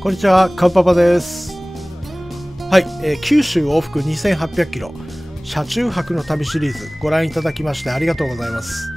こんにちは、カンパパです。はい、えー九州往復2800キロ車中泊の旅シリーズご覧いただきましてありがとうございます。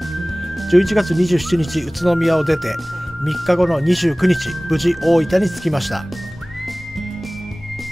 11月27日宇都宮を出て3日後の29日無事大分に着きました。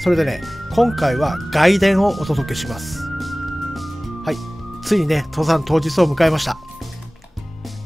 それでね、今回は外伝をお届けします。はい、ついにね、登山当日を迎えました。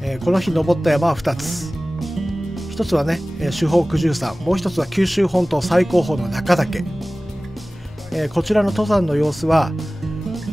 えーこの日登った山は2つ。一つはね、主峰九十山もう一つは九州本島最高峰の中岳、えこちらの登山の様子は、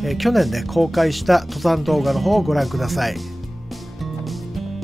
え去年ね公開した登山動画の方をご覧ください、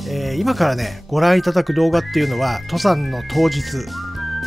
え今からねご覧いただく動画っていうのは登山の当日、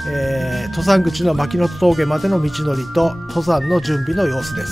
えー登山口の牧野峠までの道のりと登山の準備の様子です。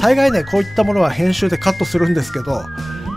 大概ねこういったものは編集でカットするんですけど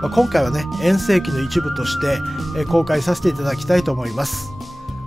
まあ今回はね遠征記の一部としてえー公開させていただきたいと思います。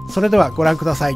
それではご覧ください。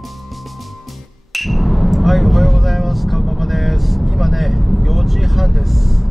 はいおはようございます。カンパパです。今ね4時半です。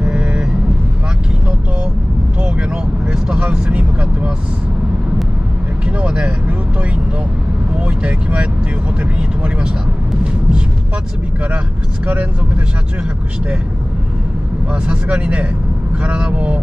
えー、牧野と峠のレストハウスに向かってます。えー昨日はねルートインの大分駅前っていうホテルに泊まりました。出発日から2日連続で車中泊してまあさすがにね体も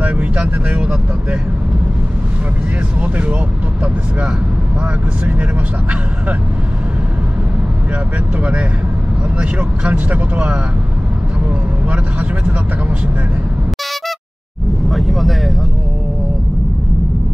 だいぶ傷んでたようだったんで、まあ、ビジネスホテルを取ったんですがまあぐっすり寝れました。いやベッドがねあんな広く感じたことは多分生まれて初めてだったかもしれないね、はい、今ね、あのー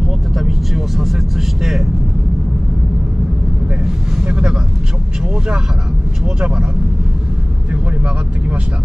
通ってた道を左折してね手札が長者原長者原っていう方に曲がってきました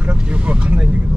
暗くてよくわかんないんだけど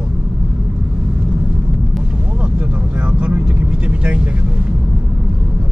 どうなってんだろうね明るい時見てみたいんだけど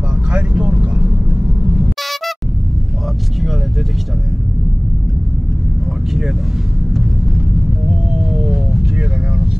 まあ帰り通るかあ月がね出てきたねあ綺麗だおお綺麗だねあの月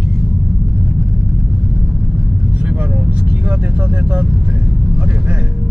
そういえばあの月が出た出たってあるよね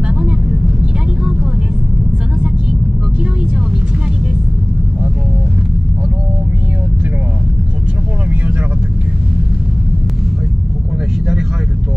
まもなく左方向です。その先5キロ以上道なりです。あのあの民謡っていうのはこっちの方の民謡じゃなかったっけはいここね左入るとあ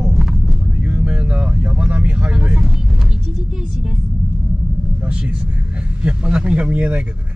の有名な山並ハイウそのェイ先一時停止です。らしいですね。山並みが見えないけどね。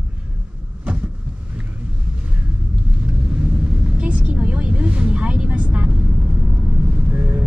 景色の良いルートに入りました。で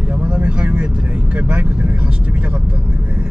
山並ハイウェイってね一回バイクでね走ってみたかったんでね。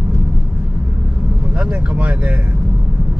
これ何年か前ね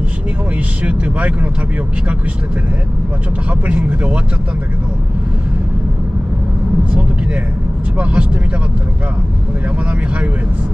西日本一周っていうバイクの旅を企画しててね、まあ、ちょっとハプニングで終わっちゃったんだけどその時ね一番走ってみたかったのがこの山並ハイウェイです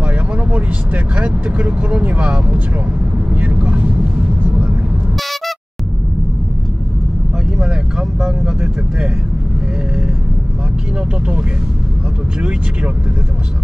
まあ山登りして帰ってくる頃にはもちろん見えるか。そうだね。はい、今ね看板が出てて、えー、牧野と峠。あと11キロって出てました。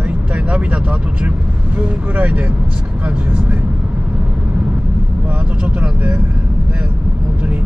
だいたいナビだとあと10分ぐらいで着く感じですね。まああとちょっとなんでね本当に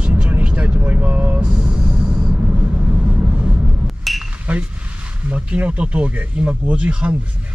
慎重に行きたいと思います。はい。牧野と峠。今5時半ですね。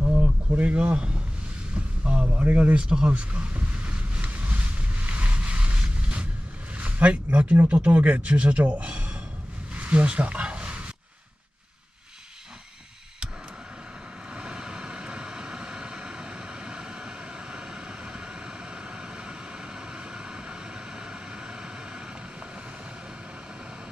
ああこれがあああれがレストハウスか。はい牧野と峠駐車場。着きました。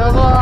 来た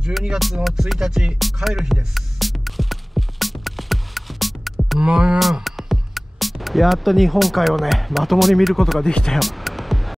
12月の1日帰る日です。まあやっと日本海をねまともに見ることができたよ。